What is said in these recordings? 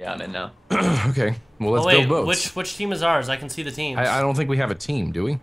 Yeah, I'm in now. okay. Well, let's oh wait, build boats. which which team is ours? I can see the teams. I, I don't think we have a team, do we?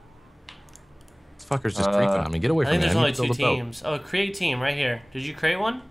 This fucker's just Uh, creeping on me. Get away I from think me. there's I only need to two build boat. teams. Oh, create team right here. Did you create one?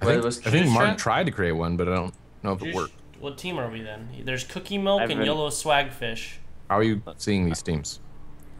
I Wait, think, was I think Martin trying? tried to create one, but I don't know if it worked. What team are we then? There's cookie milk I've and been- yellow swagfish. How are you seeing these teams?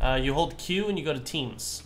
Uh, you hold Q and you go to teams.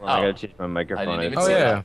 Well, I Oh. gotta change my microphone. didn't even Oh see yeah. that.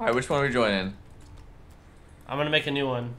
All right, which one are we joining? I'm gonna make a new one.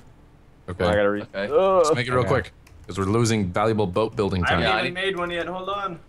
Okay. I gotta re- Okay. Ugh. Let's make it real Okay. quick, because we're losing valuable boat building time. I time. haven't I even made one yet. Hold on.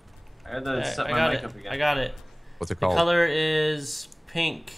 I had to Okay, set I my got mic it. up again. I got it. What's it called? The color is pink.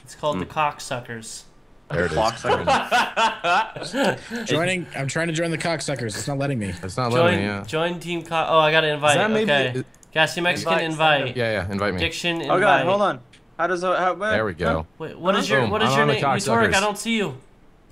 It's called Hmm. the cocksuckers. There it is. Joining. I'm trying to join the cocksuckers. It's not letting me. It's not letting Join, me. Yeah. join team cock. Oh, I gotta invite. that maybe- okay. Gassy Mexican Invite, invite. Yeah, yeah. Invite me. Diction invite. Oh god, hold on. How does it? How, There we go. Wait, what is your what is I'm your on the name? Utorak. I don't see you.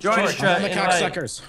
Join. George, I uh, am the invite. cocksuckers.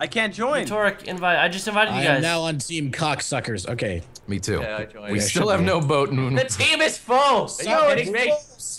I can't join. Utorak invite. I just invited you guys. I am now on team cocksuckers. Okay. Me too. Yeah, I joined. we Yeah, still have be. no boat. and- The team is full. Are you Stop kidding me?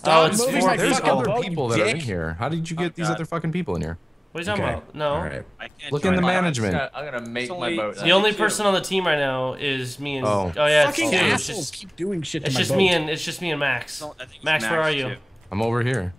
Oh, it's moving four There's other boat, people you that are in here. How did you get these other fucking people in here? What are you talking Okay. about? No. All right. I can't Look in join. the I'm management. gonna- I'm gonna make It's my boat. The only person on the team right now is me and. Oh. yeah. Fucking it's assholes just, keep doing shit to it's my just boat. me and it's just me and Max. I think it's Max, where are you? too. I'm over here.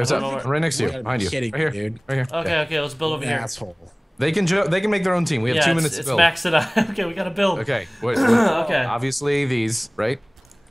There's I a, don't know where- right next to you, You behind you. kidding Right here. dude. Right here. Okay, okay, let's build over here. asshole. They can they can make their own team. We have yeah, two it's, minutes it's to build. Max and I. okay, we gotta build. Okay. Wait, wait. Okay. Obviously these, right?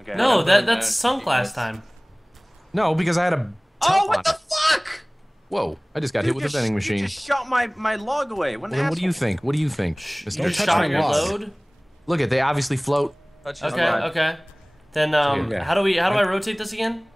Okay. No, that that's my- sunk last time. No, because I had a. Oh, what the fuck? Whoa! I just got You hit with a just- vending You machine. just shot my my log away. What, Well, what do you think? What do you think, You Mr. Don't just touch shot my your log. load. Look at they obviously float. Okay, okay. Then um, Yeah. how do we how do I rotate this again?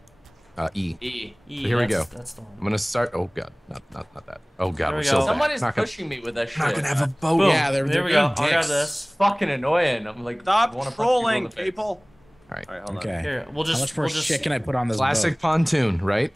Uh, e. E. E, Here we go. That's the I'm gonna start. Oh god, not not not that. Oh god, There we're we so go. bad. Someone is not gonna, pushing me with that shit. not gonna have a boat. Boom. Yeah, they're- there they're we go. being I'll grab dicks. this. fucking annoying. I'm like, Stop wanna punch trolling, in the face. people. All right. All right, hold Okay. Here, we'll How just much more we'll just. shit can I put on this Classic boat? pontoon, right?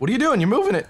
What are you doing? You're moving it.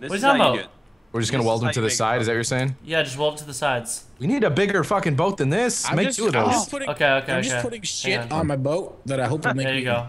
This What are is you talking how you about? We're just gonna This weld them to the side. boat. Is that what you're saying? Yeah, just weld it to the sides. We need a bigger fucking boat than this. I'm Make just, two of those. just putting, Okay, okay, I'm just putting shit on. on my boat that I hope will make There you me go.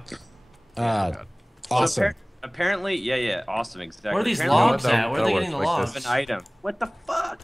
uh, So awesome. appar- apparently, yeah, yeah, awesome, exactly. Where are these Apparently logs at? Where are that'll they getting the like logs? this. An item. What the fuck?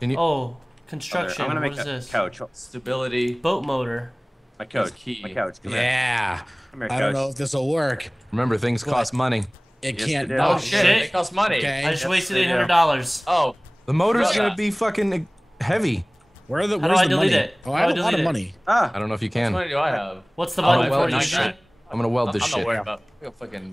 Can you? Oh, Other- construction. I'm gonna make what is a this? couch. Stability. Boat motor. My couch. key. My couch. Come here. Yeah. Come here, I don't know if this will work. Remember, things cost money. It Yes, can't. it is. Oh Oh, shit! shit. It costs money. Okay. I just Yes, wasted they eight do. hundred dollars. Oh, The motor's Yeah. gonna be fucking heavy. Where are the? How do where's I the delete money? it? Oh, I have I a lot of it? money. Ah, I don't know if you how much can. money do I have? What's the Oh, button well, for you? nice use shit. it? I'm gonna weld I'm this not shit. worried about. I got fucking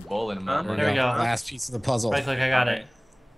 bowl in a Huh? There we go. Last piece of the puzzle. Right click, I got it.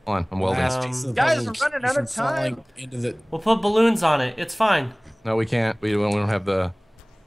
Hold on, I'm welding. Last Um, piece of the Guys, puzzle we're running out of from falling time. Into the. We'll put balloons on it. It's fine. No, we can't. We don't, we don't have the.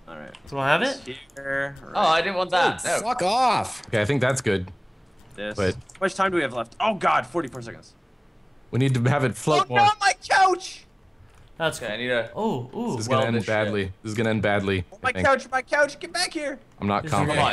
all right. Do I have it? Here. Oh, I didn't want that. No. Fuck off. Okay, I think that's good. This. But- How much time do we have left? Oh God, 44 seconds. We need to have it float oh more. no, my couch! That's Okay, I need a. Oh, ooh. This is Weld gonna end this shit. badly. This is gonna end badly. Oh, my couch, my couch, get back here! I'm not This Come confident.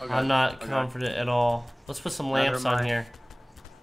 on. Okay. I'm not Okay. confident at all. Let's put some lamps am on I. here.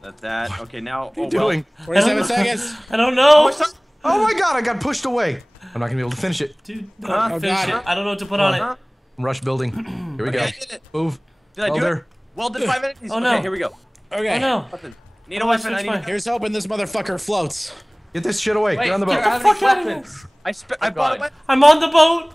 That that. Okay, now. What are you oh, well. doing? 27 seconds. I don't know. Oh, oh my god, I got pushed away. I'm not gonna be able to finish it. Dude, Huh? don't Oh, finish God. it. I don't know what to put on Huh? it. Uh-huh. Rush building. Here we go. I did. Move. Did I do Welder. it? Well, did five minutes. Oh, okay, no. here we go. Okay. Oh no. Weapon. Need a weapon. I need. Here's hoping this motherfucker floats. Get this shit away. Wait, Get on the boat. don't have fuck any outta here. I sp- I Oh, bought a God. weapon. I'm on the boat.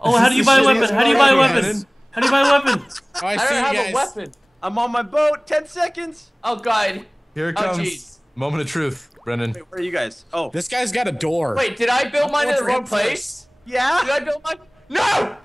Oh, how do you buy a weapon? How do you buy a weapon? How do you buy a weapon? Oh, I I don't have guys. a weapon. I'm on my boat. Ten seconds. Oh god. Here it Oh, comes. jeez. Moment of truth, Brendan. Wait, where are you guys? Oh, This guy's got a door. Wait, did I build mine in the wrong place? place? Did. I build mine? No.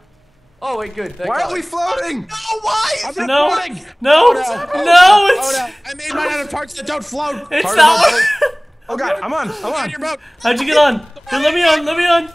Oh wait, good. Thank Why God. aren't we floating? Oh, why? Is it No. floating. No. Oh, no. No, Oh no! I made mine out of parts that don't float. it's Part of not. my Oh god, I'm on. I'm on on. your. How'd you get on? Here, let me on. Let me on.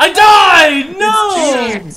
I died. No.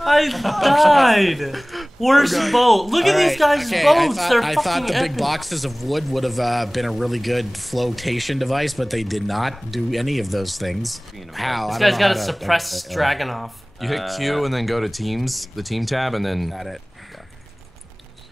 I died. Worst boat. Look at these guys' okay, boats. thought, They're I fucking thought the epic. big boxes of wood would have uh, been a really good flotation device, but they did not do any of those things. How? This I don't guy's know got how to to- suppress uh, Dragonoff. You hit Q and then go to teams, the team tab, and then Got it.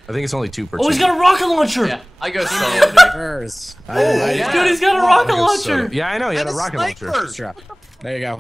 I think it's only two per Oh, he's got a rocket launcher. Yeah, I go solo, dude. Hers. Oh, I, yeah. Dude, he's got a rocket launcher. solo. Yeah, I know. He had a rocket launcher. sniper. Strap. There you go.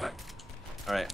All right.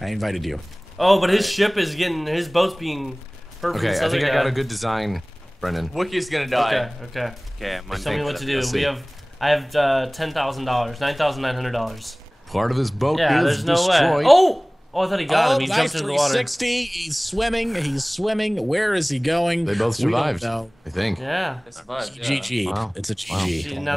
I invited you. Oh, but his ship is getting his boat's being hurt from Okay, I other think I got a good design, His Brennan. Wookiee's gonna die. Okay, okay. Okay, I'm Tell me what to do. Let's We see. have, I have uh, ten thousand dollars, nine thousand nine hundred dollars. Part of his boat Yeah, is there's no destroyed. way. Oh, oh, I thought he got oh, him. He nice jumped into the water. 360. He's swimming. He's swimming. Where is he going? They both survived. know. I think. Yeah. They survived, yeah. GG. Wow. It's a Wow. GG. See, now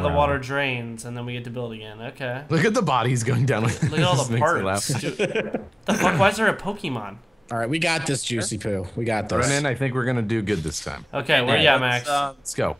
the water drains, and then we get to build again. Okay. Look at the bodies going down. Look Look at all the parts. Dude, the fuck? Why is there a Pokemon? All right, we got this, Juicy Poo. We got this. Brennan, I think we're gonna do good this time. Okay, where Hey, you at, let's, Max? um, Let's go.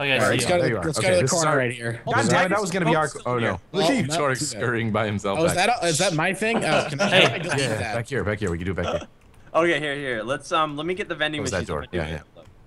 Okay, All right, see let's go to, the- let's Okay, go to the this is corner our- right here. God That, damn it, that was gonna be our. Oh no! Look, Oh, he no. started scurrying by himself. Oh, is back. that is that my thing? Oh, can I, Hey. I delete Yeah, that? back here, back here. We can do it back here. Okay, here, here. Let's um, let me get the vending Close that door. Yeah,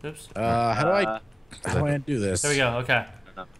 Oops. Uh, how do I Uh, how do I do this? There we go. Okay,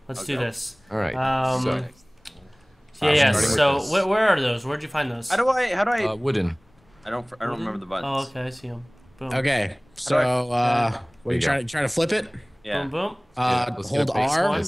let's Okay. do this. All right. Um, so, Yeah, yeah. So this. where, where are those? Where'd you find those? How do I? How do I? uh, wooden. I don't. I don't remember the buttons. Oh, okay, I see them. Boom. Okay, so uh, what are you you trying to trying to flip it? Yeah. Boom, boom. Uh, Yeah, hold R one.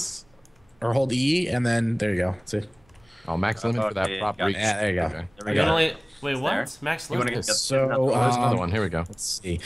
Or hold E, and then there you go. See? Oh, max limit for that Okay, prop reach. Yeah, there you go. Okay. There we go. only wait. What? Max You want to limit. get So, Oh, there's another um, one. Here we go. Let's see.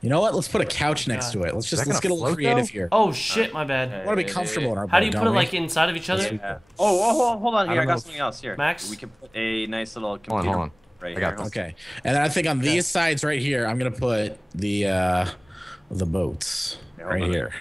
You know what? Let's put a couch next God. to it. Let's just let's get a little creative though? here. Oh shit, my bad. I want to be comfortable in our How do you put it we? like inside of each other? Yeah. Oh, oh, hold, hold on I here. I, don't got something else here. Max? We can put a nice little computer Hold on, hold on. right I got here. this. Okay, and then I think on these sides right here, I'm gonna put the uh the boats Yeah, right on. here.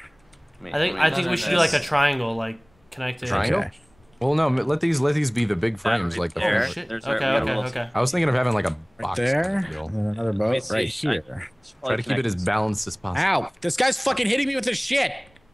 Let I think I think we should do like a triangle, like connected. Triangle? Okay. Well, no. Let these let these be the big frames, like the. there. Shit. There's Okay, our- we got a okay, little- okay. I was thinking of having like a Right box there, and another boat see. right I- here. Try to keep it as balanced as possible. Ow! This guy's fucking hitting me with this shit.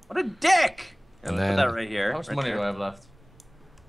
What a dick! And And then- put that right here. How much right money there. do I have left?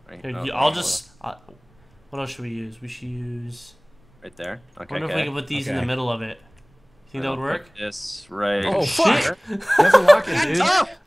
Right, Here, oh, I'll hold just. What else should we use? We should use. right there. I Okay. wonder if we can put these in the middle of it. Think that would work? put This right. Oh, fuck! You have to lock it, dude.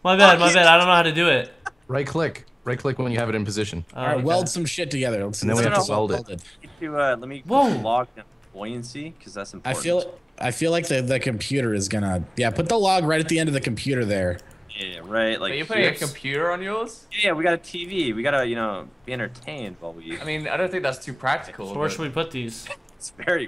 My bad, my bad. I don't know how to do it. Right click. Right click when you have it in position. All right, okay. weld some shit together. Let's And then we let's have to get weld it. welded. To, uh, let me Whoa. log down buoyancy because that's important. I important. feel I feel like the the computer is gonna yeah. Put the log right at the end of the computer there. Yeah, right. Like Are you putting a computer on yours? Yeah, yeah, we got a TV. We gotta, you know, be entertained while we. I mean, I don't think that's too practical. So where should we put these? It's very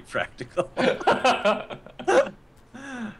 practical.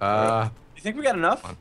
we? Uh, you think we got enough?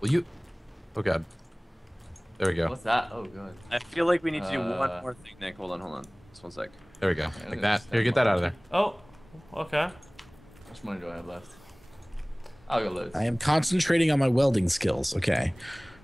will you? Oh god. There we go. What's that? Oh, good. I feel like we need to do one Uh, more thing, Nick. Hold on, hold on. Just one sec. There we go. I'm Like that. Here, get that out of there. Oh, okay. How much money do I have left? I'll go loads. I am concentrating on my welding skills. Okay. I have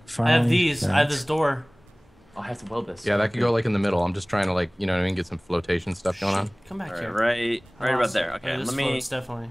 Find these. I have this door. Oh, I have to weld this. Yeah, that could go like in the middle. I'm just trying to like, you know what I mean, get some flotation stuff going on. Come back All here. right, right, right about there. Okay, this let me floats, definitely.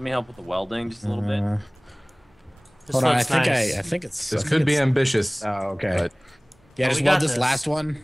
Let me help with the welding just a little bit. Uh, hold on, I think nice. I I think it's. This I think could be ambitious. Oh, okay. but- yeah, Oh, just we weld this this. last one.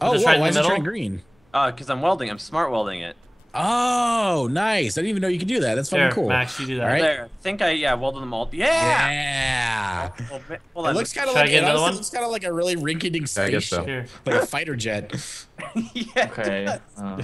Oh, this whoa, why is it turning green? Uh, cause I'm welding. I'm smart welding it. Oh, nice. I didn't even know you could do that. That's fucking Here, cool. Max, you do that. All right. There. I think I yeah welded them all. Yeah. Yeah. Ma- hold It looks kind of like it honestly one? looks kind of like a really rinky-dink Yeah, I guess spaceship, so. Here. like a fighter jet. yeah. Okay. Uh,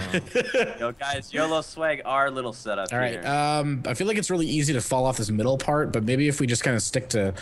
Yo guys, YOLO swag our little setup All right. here. Um, I feel like it's really easy to fall off this middle part, but maybe if we just kind of stick to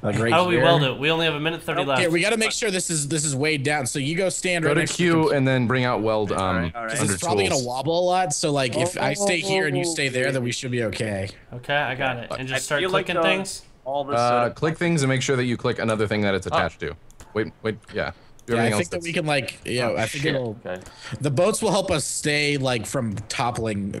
like right How do we here. weld it? We only have a minute thirty left. Okay, we got to make sure this is this is weighed down. So you go stand Go right to to Q and then bring out weld um Alright, alright. under It's probably gonna wobble a lot. So like if I stay here and you stay there, then we should be okay. Okay, I got it. And just start feel like clicking things. all this. Uh, sort of- click things and make sure that you click another thing that it's attached to. Wait, wait, yeah. Do Yeah, I everything else think that we can like you know I think shit. it'll Okay. the boats will help us stay like from toppling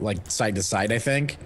like side to side. I think,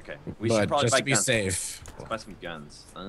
Okay. okay. We should probably just buy to be guns. safe. Let's buy some guns. Uh,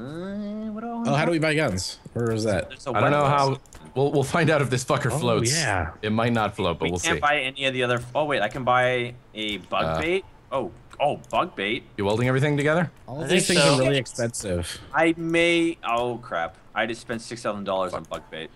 what do I want Oh, how do we buy guns? Where is that? There's a I don't know how. List. We'll we'll find out if this fucker Oh, floats. yeah. It might not float, but we we'll can't see. buy any of the other. Oh wait, I can buy a bug Uh, bait. Oh, oh, bug bait. You welding everything together? All of these things so. are really expensive. I may. Oh crap! I just spent six thousand dollars on bug bait.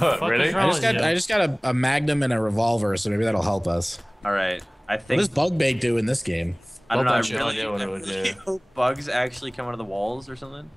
Really? I just got? I just got a, a magnum and a revolver, so maybe that'll help us. All right. I think. What does bug bait do in this game? I don't know. I Well really, Shit. Know what it would do. bugs actually come out of the walls or something.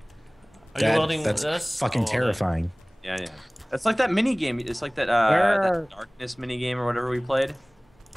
Are you welding that's this? fucking I'll weld terrifying. Yeah, yeah. It's like that mini game. It's like that uh Where- that darkness mini game or whatever we played.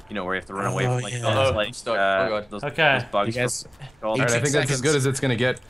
You know where you have to run away Oh, from like yeah. those Uh-oh, like I'm uh, Oh, God. those, Okay. those bugs. You guys, called. All right, I 18 think that's as good as it's gonna get.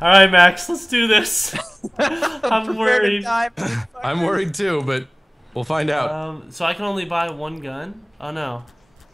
All right, Max, let's do this. I'm worried. I'm worried too, but we'll find out. Um, so I can only buy one gun. Oh no.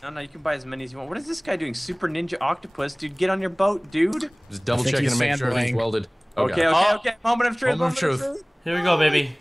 No, no, you can buy as many as you want. What is this guy doing? Super Ninja Octopus, dude. Get on your boat, dude. Just double checking he's to make sure everything's welded. Oh, Okay, okay, Oh. okay. Moment of truth. Moment of truth. Here we go, baby.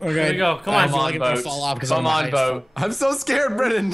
Okay. Here we go. Come I on. feel like I'm gonna fall off because I'm Come on on, boat. I'm so scared, Brennan.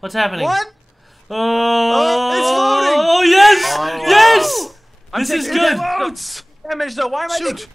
What's happening? What? Uh, oh, oh yes! Oh. Yes! I'm This is taking good. damage. Damage though. Why am I Shoot. taking?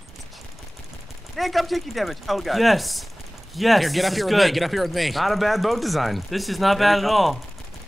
Nick, I'm taking damage. Oh god. Yes. Yes. Here, get up here with good. me. Get up here with me. Not a bad boat design. This is not There bad at go. all.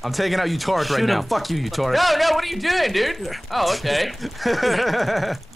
I'm taking out Utorak right Shoot now. Fuck you, Utorak. No, no, what are you doing, dude? Oh, okay.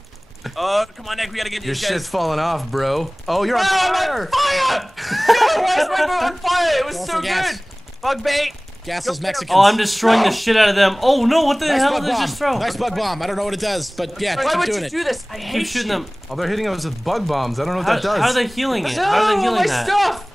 Oh, come on, Nick. We gotta get Your these shit's falling off, bro. Oh, you're on Oh, I'm fire. on fire! no, why is my boat on fire? It was Go so good. Bug bait. Gas Go those get him. Mexicans. Oh, I'm destroying the shit out of them. Oh no! What the Nice hell did they bomb. just throw? Nice bug bomb. I don't know what it does, but yeah, Why keep would you it. do this? I hate Keep shooting you. them. Oh, they're hitting us with bug bombs. I don't know what How, that does. how are they healing it? No, How are they healing my that? stuff!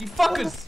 You fuckers!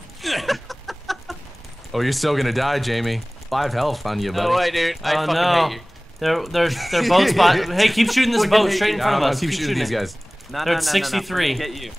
oh, you're still gonna die, Jamie. Five health on you, buddy. No way, dude. I Oh fucking no! hate you. They're they're they're boat spot. Hey, keep shooting this boat straight in you. front of us. keep shooting these guys. No, They're no, at no, no, no. 63. Get you.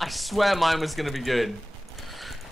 I swear mine was gonna be good.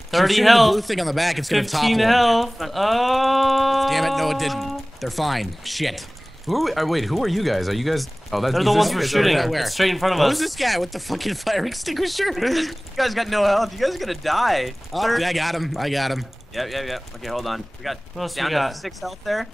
Thirty shooting The blue health. thing on the back, it's gonna Fifteen topple. health. Oh. Damn it! No, it didn't. They're fine. Shit. Who are we? uh, wait, who are you guys? Are you guys? Oh, that's They're the ones we're shooting. Where? It's straight in front of Who's us. Who's this guy with the fucking fire extinguisher? You guys got no health. You guys are gonna die. oh, Third- I got him. I got him. Yep, yep, yep. Okay, hold on. We got What else we down got? to six health there.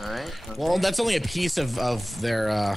All right. okay. Well, that's only a piece of of their. uh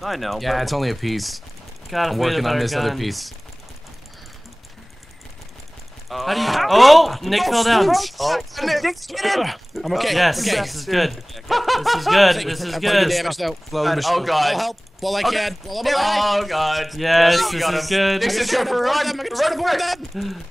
I know. Yeah, but- it's only a piece. God, I'm if we had a working on better this other gun. piece. How do you? Oh, Nick fell down. Oh, Nick, get in. I'm okay. Yes, Okay. this is good. This is good. This is good good. damage though. Slow God, oh. I'll god. help while I Okay. can. While I'm alive. Oh god. Yes, you this is him. good. Nick's I'm just go for a try run. to avoid Run for try it. to avoid them.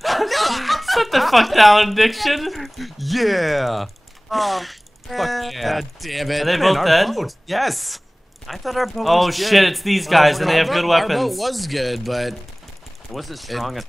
Shut the fuck down, addiction. Yeah. Oh, Fuck uh, yeah. God damn Are it. they Man, both our dead? boat. Yes. I thought our boat Oh was good. shit! It's these guys, and they have Our good weapons. Our boat was good, but It wasn't strong enough.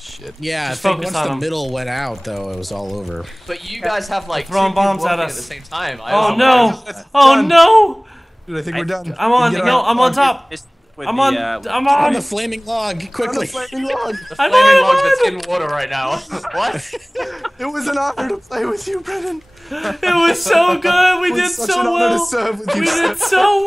Shit. yeah, Just I think once on the them. middle went out, though, it was all over. But you guys have like throwing two people bombs at us. at the same time. I Oh no! Oh done. no! Dude, I think we're done. I'm on. We can get No, I'm on top. Just with I'm the, on. uh, I'm On on. the flaming log, quickly. The I'm flaming on, log that's in water right now. what? It was an honor to play with you, Brennan. It was so good. We did so well. to serve with you. We did so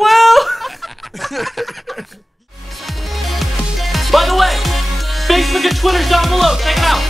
well. By the way, Facebook and Twitter's down below. Check it out.